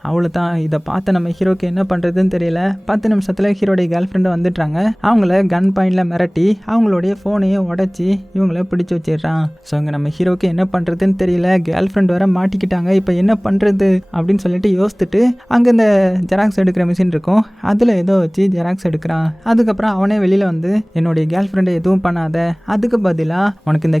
அவ்வளோ தான் இதை பார்த்து நம்ம ஹீரோக்கு என்ன பண்ணுறதுன்னு தெரியல. பத்து நிமிஷத்தில் ஹீரோடைய கேர்ள் ஃப்ரெண்டு வந்துடுறாங்க. அவங்கள கன் பாயிண்டில் மிரட்டி அவங்களுடைய ஃபோனையும் உடச்சி இவங்கள பிடிச்சி வச்சிடுறான். ஸோ இங்கே நம்ம ஹீரோக்கு என்ன பண்ணுறதுன்னு தெரியல. கேர்ள் ஃப்ரெண்ட் வர மாட்டிக்கிட்டாங்க. இப்போ என்ன பண்ணுறது அப்படின்னு சொல்லிட்டு யோசித்துட்டு அங்கே இந்த ஜெராக்ஸ் எடுக்கிற மிஷின் இருக்கும். அதில் ஏதோ வச்சு ஜெராக்ஸ் எடுக்கிறான். அதுக்கப்புறம் அவனே வெளியில் வந்து என்னுடைய கேர்ள் ஃப்ரெண்டை எதுவும் பண்ணாத. அதுக்கு பதிலாக உனக்கு இந்த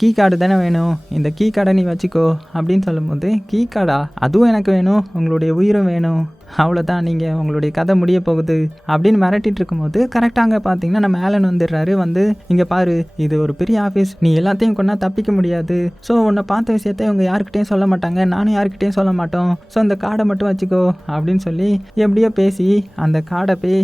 கீ கார்டு தானே வேணும். இந்த கீ கார்டை நீ வச்சுக்கோ. அப்படின்னு சொல்லும்போது கீ கார்டா அதுவும் எனக்கு வேணும். உங்களுடைய உயிரும் வேணும். அவ்வளோதான் நீங்கள் உங்களுடைய கதை முடிய போகுது அப்படின்னு மிரட்டிட்டு இருக்கும்போது கரெக்டாக அங்கே பார்த்தீங்கன்னா நம்ம ஆலன் வந்துடுறாரு. வந்து இங்கே பாரு இது ஒரு பெரிய ஆஃபீஸ் நீ எல்லாத்தையும் கொண்டா தப்பிக்க முடியாது. ஸோ உன்னை பார்த்த விஷயத்த இவங்க யாருக்கிட்டையும் சொல்ல மாட்டாங்க. நானும் யாருக்கிட்டையும் சொல்ல மாட்டோம். ஸோ அந்த கார்டை மட்டும் வச்சுக்கோ அப்படின்னு சொல்லி எப்படியோ பேசி அந்த கார்டை போய்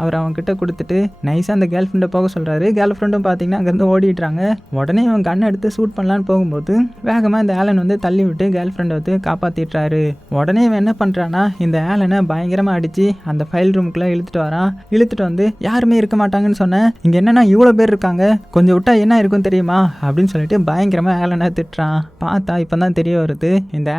அவர் அவங்ககிட்ட கொடுத்துட்டு நைஸாக அந்த கேர்ள் ஃப்ரெண்டை போக சொல்கிறாரு கேர்ள் ஃப்ரெண்டும் பார்த்தீங்கன்னா அங்கேருந்து ஓடிடுறாங்க. உடனே இவன் கண்ணை எடுத்து ஷூட் பண்ணலான்னு போகும்போது வேகமாக இந்த ஆலன் வந்து தள்ளி விட்டு கேர்ள் ஃப்ரெண்டை வந்து காப்பாற்றிடுறாரு உடனே இவன் என்ன பண்ணுறான்னா இந்த ஆலனை பயங்கரமாக அடித்து அந்த ஃபைல் ரூமுக்குள்ளே இழுத்துட்டு வரான். இழுத்துட்டு வந்து யாருமே இருக்க மாட்டாங்கன்னு சொன்னேன் இங்கே என்னென்னா இவ்வளோ பேர் இருக்காங்க. கொஞ்சம் விட்டா என்ன இருக்கும் தெரியுமா? அப்படின்னு சொல்லிட்டு பயங்கரமாக ஆலனை திட்டுறான். பார்த்தா இப்போ தான் தெரிய வருது இந்த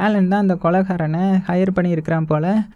ஆலன் தான் அந்த கொலகாரனை ஹையர் பண்ணி இருக்கிறான்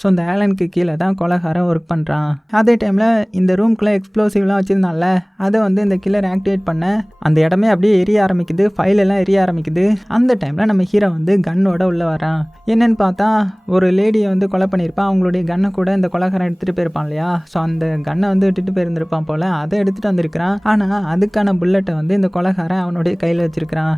ஸோ இந்த ஆலனுக்கு கீழே தான் கொலகாரன் ஒர்க் பண்ணுறான் அதே டைமில் இந்த ரூம்குள்ளே எக்ஸ்ப்ளோசிவ்லாம் வச்சுருந்தால அதை வந்து இந்த கில்லர் ஆக்டிவேட் பண்ண அந்த இடமே அப்படியே எரிய ஆரம்பிக்குது ஃபைல் எல்லாம் எரிய ஆரம்பிக்குது. அந்த டைமில் நம்ம ஹீரோ வந்து கன்னோட உள்ளே வரான் என்னன்னு பார்த்தா ஒரு லேடியை வந்து கொலை பண்ணியிருப்பான். அவங்களுடைய கண்ணை கன்னை கூட இந்த கொலகாரன் எடுத்துகிட்டு போயிருப்பான் இல்லையா? ஸோ அந்த கன்னை வந்து விட்டுட்டு போயிருந்திருப்பான் போல். அதை எடுத்துகிட்டு வந்திருக்கிறான். ஆனால் அதுக்கான புல்லட்டை வந்து இந்த கொலகாரன் அவனுடைய கையில் வச்சிருக்கிறான்.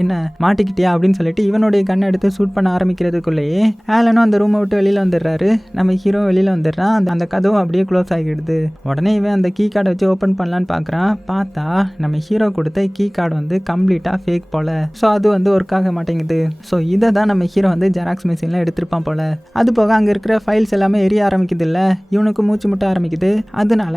என்ன மாட்டிக்கிட்டியா அப்படின்னு சொல்லிட்டு இவனுடைய கண்ணை எடுத்து ஷூட் பண்ண ஆரம்பிக்கிறதுக்குள்ளேயே ஆலனும் அந்த ரூமை விட்டு வெளியில் வந்துடுறாரு. நம்ம ஹீரோ வெளியில் வந்துடுறான். அந்த அந்த கதவும் அப்படியே க்ளோஸ் ஆகிடுது. உடனே இவன் அந்த கீ கார்டை வச்சு ஓப்பன் பண்ணலான்னு பார்க்குறான். பார்த்தா நம்ம ஹீரோ கொடுத்த கீ கார்டு வந்து கம்ப்ளீட்டாக ஃபேக் போல. ஸோ அது வந்து ஒர்க் ஆக மாட்டேங்குது. ஸோ இதை தான் நம்ம ஹீரோ வந்து ஜெராக்ஸ் மிஷினில் எடுத்திருப்பான் போல. அது போக அங்கே இருக்கிற ஃபைல்ஸ் எல்லாமே எரிய ஆரம்பிக்குது இல்லை இவனுக்கு மூச்சு முட்ட ஆரம்பிக்குது. அதனால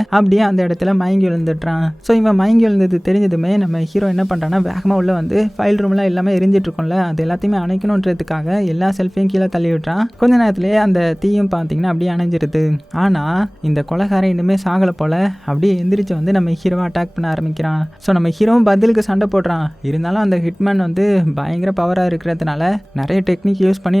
அப்படியே அந்த இடத்துல மயங்கி விழுந்துடுறான் ஸோ இவன் மயங்கி விழுந்தது தெரிஞ்சதுமே நம்ம ஹீரோ என்ன பண்ணுறான்னா வேகமாக உள்ள வந்து ஃபைல் ரூம்லாம் எல்லாமே எரிஞ்சிட்டு இருக்கும்ல அது எல்லாத்தையுமே அணைக்கணுன்றதுக்காக எல்லா செல்ஃபியும் கீழே தள்ளி விட்றான். கொஞ்ச நேரத்திலேயே அந்த தீயும் பார்த்தீங்கன்னா அப்படியே அணைஞ்சிருது. ஆனால் இந்த கொலைகாரன் இன்னுமே சாகலை போல அப்படியே எந்திரிச்சு வந்து நம்ம ஹீரோவை அட்டாக் பண்ண ஆரம்பிக்கிறான். ஸோ நம்ம ஹீரோவும் பதிலுக்கு சண்டை போடுறான். இருந்தாலும் அந்த ஹிட்மேன் வந்து பயங்கர பவராக இருக்கிறதுனால நிறைய டெக்னிக் யூஸ் பண்ணி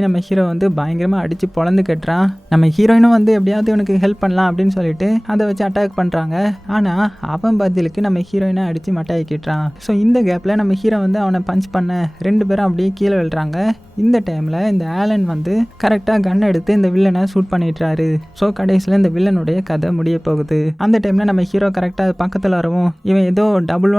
நம்ம ஹீரோ வந்து பயங்கரமாக அடித்து பொழந்து கட்டுறான். நம்ம ஹீரோ ஹீரோயினும் வந்து எப்படியாவது இவனுக்கு ஹெல்ப் பண்ணலாம் அப்படின்னு சொல்லிட்டு அதை வச்சு அட்டாக் பண்ணுறாங்க ஆனால் அவன் பதிலுக்கு நம்ம ஹீரோயினை அடித்து மட்டாக்கிட்டுறான் ஸோ இந்த கேப்பில் நம்ம ஹீரோ வந்து அவனை பஞ்ச் பண்ண ரெண்டு பேரும் அப்படியே கீழே விழுறாங்க. இந்த டைமில் இந்த ஆலன் வந்து கரெக்டாக கன் எடுத்து இந்த வில்லனை ஷூட் பண்ணிடுறாரு. ஸோ கடைசியில் இந்த வில்லனுடைய கதை முடிய போகுது. அந்த டைமில் நம்ம ஹீரோ கரெக்டாக பக்கத்தில் வரவும் இவன் ஏதோ டபுள்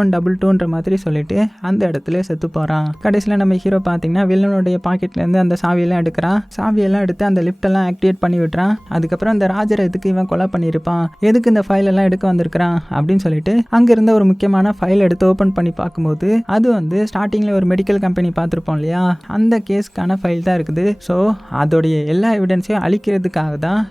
ஒன் டபுள் டூன்ற மாதிரி சொல்லிட்டு அந்த இடத்துல செத்து போகிறான் கடைசியில் நம்ம ஹீரோ பார்த்தீங்கன்னா வில்லனுடைய பாக்கெட்லேருந்து அந்த சாவியெல்லாம் எடுக்கிறான். சாவியெல்லாம் எடுத்து அந்த லிஃப்டெல்லாம் ஆக்டிவேட் பண்ணி விட்றான் அதுக்கப்புறம் இந்த ராஜரை எதுக்கு இவன் கொலை பண்ணியிருப்பான்? எதுக்கு இந்த ஃபைல் எல்லாம் எடுக்க வந்திருக்கிறான்? அப்படின்னு சொல்லிட்டு அங்கிருந்த ஒரு முக்கியமான ஃபைல் எடுத்து ஓப்பன் பண்ணி பார்க்கும்போது அது வந்து ஸ்டார்டிங்கில் ஒரு மெடிக்கல் கம்பெனி பார்த்துருப்போம் இல்லையா? அந்த கேஸ்க்கான ஃபைல் தான் இருக்குது. ஸோ அதோடைய எல்லா எவிடன்ஸையும் அழிக்கிறதுக்காக தான்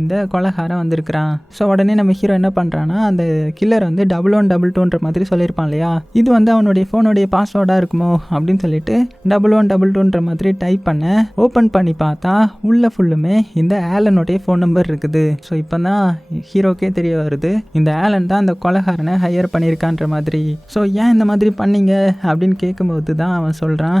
இந்த கொலகாரம் வந்திருக்கிறான். ஸோ உடனே நம்ம ஹீரோ என்ன பண்ணுறான்னா அந்த கில்லர் வந்து டபுள் ஒன் டபுள் டூன்ற மாதிரி சொல்லியிருப்பான் இல்லையா? இது வந்து அவனுடைய ஃபோனுடைய பாஸ்வேர்டாக இருக்குமோ? அப்படின்னு சொல்லிட்டு டபுள் ஒன் டபுள் டூன்ற மாதிரி டைப் பண்ண ஓப்பன் பண்ணி பார்த்தா உள்ள ஃபுல்லுமே இந்த ஆலனுடைய ஃபோன் நம்பர் இருக்குது. ஸோ இப்போ தான் ஹீரோக்கே தெரிய வருது. இந்த ஆலன் தான் அந்த கொலகாரனை ஹையர் பண்ணியிருக்கான்ற மாதிரி. ஸோ ஏன் இந்த மாதிரி பண்ணீங்க? அப்படின்னு கேட்கும்போது தான் அவன் சொல்கிறான்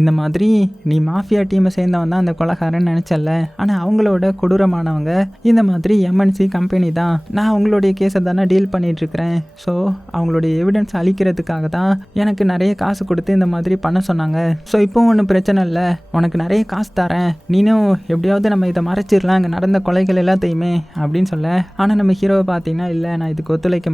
இந்த மாதிரி நீ மாஃபியா டீமை சேர்ந்தவன் தான் அந்த கொலகாரன் நினச்சல ஆனால் அவங்களோட கொடூரமானவங்க இந்த மாதிரி எம்என்சி கம்பெனி தான். நான் அவங்களுடைய கேஸை தானே டீல் பண்ணிட்டு இருக்கிறேன் ஸோ அவங்களுடைய எவிடன்ஸ் அழிக்கிறதுக்காக தான் எனக்கு நிறைய காசு கொடுத்து இந்த மாதிரி பண்ண சொன்னாங்க. ஸோ இப்போ ஒன்றும் பிரச்சனை இல்லை. உனக்கு நிறைய காசு தரேன். நீனும் எப்படியாவது நம்ம இதை மறைச்சிடலாம். அங்கே நடந்த கொலைகளை எல்லாத்தையுமே அப்படின்னு சொல்ல ஆனால் நம்ம ஹீரோவை பார்த்தீங்கன்னா இல்லை நான் இதுக்கு ஒத்துழைக்க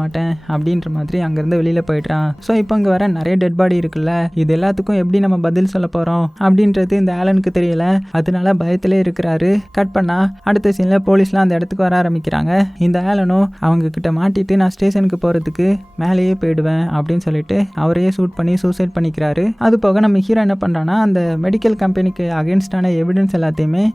மாட்டேன் அப்படின்ற மாதிரி அங்கேருந்து வெளியில் போயிடுறான். ஸோ இப்போ இங்கே வர நிறைய டெட் பாடி இருக்குல்ல இது எல்லாத்துக்கும் எப்படி நம்ம பதில் சொல்ல போகிறோம் அப்படின்றது இந்த ஆலனுக்கு தெரியல. அதனால பயத்திலே இருக்கிறாரு. கட் பண்ணா அடுத்த சீனில் போலீஸ்லாம் அந்த இடத்துக்கு வர ஆரம்பிக்கிறாங்க. இந்த ஆலனும் அவங்க கிட்ட மாட்டிட்டு நான் ஸ்டேஷனுக்கு போகிறதுக்கு மேலேயே போயிடுவேன் அப்படின்னு சொல்லிட்டு அவரையே சூட் பண்ணி சூசைட் பண்ணிக்கிறாரு. அது போக நம்ம ஹீரோ என்ன பண்ணுறான்னா அந்த மெடிக்கல் கம்பெனிக்கு அகேன்ஸ்டான எவிடன்ஸ் எல்லாத்தையுமே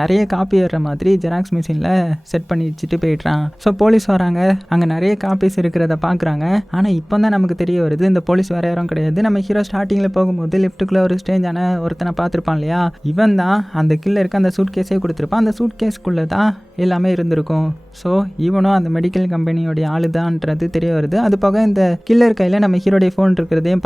நிறைய காப்பி ஏறுற மாதிரி ஜெராக்ஸ் மிஷினில் செட் பண்ணி வச்சுட்டு போயிடுறான். ஸோ போலீஸ் வராங்க. அங்கே நிறைய காப்பீஸ் இருக்கிறத பார்க்குறாங்க. ஆனால் இப்போ தான் நமக்கு தெரிய வருது இந்த போலீஸ் வேற யாரும் கிடையாது. நம்ம ஹீரோ ஸ்டார்டிங்கில் போகும்போது லெஃப்ட்டுக்குள்ளே ஒரு ஸ்டேஞ்சான ஒருத்தனை பார்த்துருப்பான் இல்லையா? இவன் தான் அந்த கில்லருக்கு அந்த சூட் கேஸே கொடுத்துருப்பான். அந்த சூட் கேஸ்க்குள்ளே தான் எல்லாமே இருந்திருக்கும். ஸோ இவனும் அந்த மெடிக்கல் கம்பெனியோடைய ஆளு தான்ன்றது தெரிய வருது. அது போக இந்த கில்லர் கையில் நம்ம ஹீரோடைய ஃபோன் இருக்கிறதையும்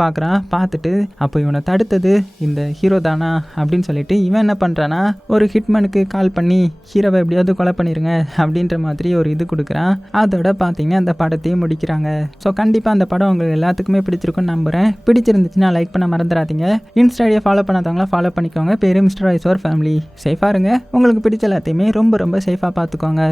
பார்க்குறான். பார்த்துட்டு அப்போ இவனை தடுத்தது இந்த ஹீரோ தானா அப்படின்னு சொல்லிட்டு இவன் என்ன பண்ணுறான்னா ஒரு ஹிட்மனுக்கு கால் பண்ணி ஹீரோவை எப்படியாவது கொலை பண்ணிடுங்க அப்படின்ற மாதிரி ஒரு இது கொடுக்குறான். அதோட பார்த்தீங்கன்னா அந்த படத்தையும் முடிக்கிறாங்க. ஸோ கண்டிப்பாக அந்த படம் உங்களுக்கு எல்லாத்துக்குமே பிடிச்சிருக்கும்னு நம்புகிறேன் பிடிச்சிருந்துச்சுன்னா லைக் பண்ண மறந்துடாதீங்க. இன்ஸ்டாடியை ஃபாலோ பண்ணாதவங்களாம் ஃபாலோ பண்ணிக்கோங்க. பேரு மிஸ்டர் ஐஸ்வர் ஃபேமிலி சேஃபாக இருங்க. உங்களுக்கு பிடிச்ச எல்லாத்தையுமே ரொம்ப ரொம்ப சேஃபாக பார்த்துக்கோங்க